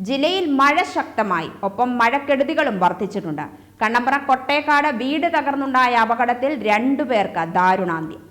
ജില്ലയിൽ മഴ ശക്തമായി. ഒപ്പം മഴക്കെടുതികളും വർദ്ധിച്ചിട്ടുണ്ട്. കണ്ണമ്പ്ര കൊട്ടേക്കാട് വീട് തകർന്നുണ്ടായ അപകടത്തിൽ രണ്ടുപേർക്ക് ദാരുണാന്ത്യം.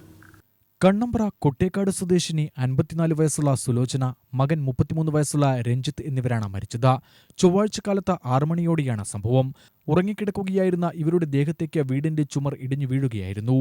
കണ്ണമ്പ്ര കൊട്ടേക്കാട് സ്വദേശിനി അൻപത്തിനാല് വയസ്സുള്ള സുലോചന മകൻ മുപ്പത്തിമൂന്ന് വയസ്സുള്ള രഞ്ജിത്ത് എന്നിവരാണ് മരിച്ചത്. ചൊവ്വാഴ്ച കാലത്ത് ആറുമണിയോടെയാണ് സംഭവം. ഉറങ്ങിക്കിടക്കുകയായിരുന്ന ഇവരുടെ ദേഹത്തേക്ക് വീടിന്റെ ചുമർ ഇടിഞ്ഞു വീഴുകയായിരുന്നു.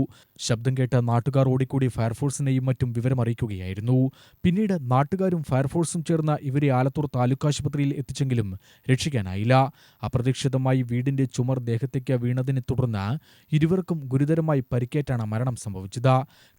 ശബ്ദം കേട്ട നാട്ടുകാർ ഓടിക്കൂടി ഫയർഫോഴ്സിനെയും മറ്റും വിവരമറിയിക്കുകയായിരുന്നു പിന്നീട് നാട്ടുകാരും ഫയർഫോഴ്സും ചേർന്ന് ഇവരെ ആലത്തൂർ താലൂക്ക് ആശുപത്രിയിൽ എത്തിച്ചെങ്കിലും രക്ഷിക്കാനായില്ല. അപ്രതീക്ഷിതമായി വീടിന്റെ ചുമർ ദേഹത്തേക്ക് വീണതിനെ തുടർന്ന് ഇരുവർക്കും ഗുരുതരമായി പരിക്കേറ്റാണ് മരണം സംഭവിച്ചത്.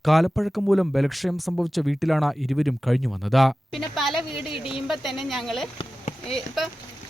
കാലപ്പഴക്കം മൂലം ബലക്ഷയം സംഭവിച്ച വീട്ടിലാണ് ഇരുവരും കഴിഞ്ഞു വന്നത്. പിന്നെ പല വീട് ഇടിയുമ്പോൾ തന്നെ ഞങ്ങൾ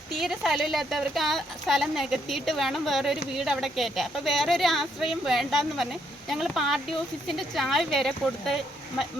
തീരെ സ്ഥലമില്ലാത്തവർക്ക് ആ സ്ഥലം നികത്തിയിട്ട് വേണം വേറൊരു വീട് അവിടെ കയറ്റാൻ. അപ്പോൾ വേറൊരു ആശ്രയം വേണ്ടെന്ന് പറഞ്ഞ് ഞങ്ങൾ പാർട്ടി ഓഫീസിന്റെ ചായ് വരെ കൊടുത്ത്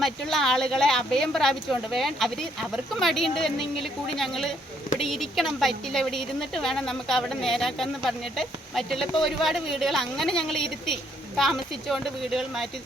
മറ്റുള്ള ആളുകളെ അഭയം പ്രാപിച്ചുകൊണ്ട് വേ അവർ അവർക്ക് മടിയുണ്ട് എന്നെങ്കിൽ കൂടി ഞങ്ങൾ ഇവിടെ ഇരിക്കണം പറ്റില്ല ഇവിടെ ഇരുന്നിട്ട് വേണം നമുക്ക് അവിടെ നേരാക്കാന്ന് പറഞ്ഞിട്ട് മറ്റുള്ള ഇപ്പോൾ ഒരുപാട് വീടുകൾ അങ്ങനെ ഞങ്ങൾ ഇരുത്തി താമസിച്ചുകൊണ്ട് വീടുകൾ മാറ്റി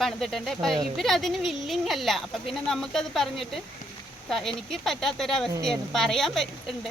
പണിതിട്ടുണ്ട്. ഇപ്പം ഇവരതിന് വില്ലിങ് അല്ല. അപ്പം പിന്നെ നമുക്കത് പറഞ്ഞിട്ട് എനിക്ക് പറ്റാത്തൊരവസ്ഥയായിരുന്നു. പറയാൻ പറ്റുന്നുണ്ട്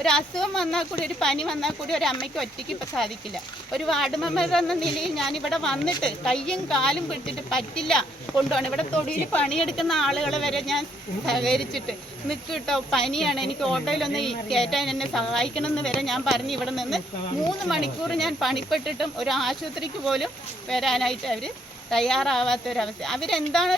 ഒരു അസുഖം വന്നാൽ കൂടി ഒരു പനി വന്നാൽ കൂടി ഒരു അമ്മയ്ക്ക് ഒറ്റയ്ക്ക് ഇപ്പം സാധിക്കില്ല. ഒരു വാർഡ് മെമ്പർ എന്ന നിലയിൽ ഞാനിവിടെ വന്നിട്ട് കയ്യും കാലും പിടിച്ചിട്ട് പറ്റില്ല കൊണ്ടുപോകണം. ഇവിടെ തൊടിയിൽ പണിയെടുക്കുന്ന ആളുകൾ വരെ ഞാൻ സഹകരിച്ചിട്ട് നിൽക്കിട്ടോ. കേട്ടോ പനിയാണ് എനിക്ക് ഓട്ടോയിലൊന്ന് കയറ്റാൻ എന്നെ സഹായിക്കണം എന്ന് വരെ ഞാൻ പറഞ്ഞ് ഇവിടെ നിന്ന് മൂന്ന് മണിക്കൂർ ഞാൻ പണിപ്പെട്ടിട്ടും ഒരു ആശുപത്രിക്ക് പോലും വരാനായിട്ട് അവർ തയ്യാറാവാത്ത ഒരവസ്ഥ അവരെന്താണോ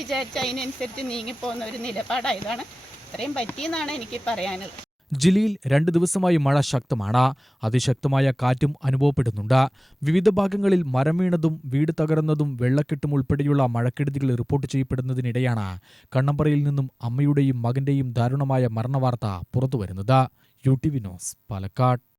വിചാരിച്ച അതിനനുസരിച്ച് നീങ്ങിപ്പോകുന്ന ഒരു നിലപാടായതാണ്. അത്രയും പറ്റിയെന്നാണ് എനിക്ക് പറയാനുള്ളത്. ജില്ലയിൽ രണ്ട് ദിവസമായി മഴ ശക്തമാണ്. അതിശക്തമായ കാറ്റും അനുഭവപ്പെടുന്നുണ്ട്. വിവിധ ഭാഗങ്ങളിൽ മരം വീണതും വീട് തകർന്നതും വെള്ളക്കെട്ടും ഉൾപ്പെടെയുള്ള മഴക്കെടുതികൾ റിപ്പോർട്ട് ചെയ്യപ്പെടുന്നതിനിടെയാണ് കണ്ണമ്പറയിൽ നിന്നും അമ്മയുടെയും മകന്റെയും ദാരുണമായ മരണവാർത്ത പുറത്തുവരുന്നത്. U T V news Palakkad.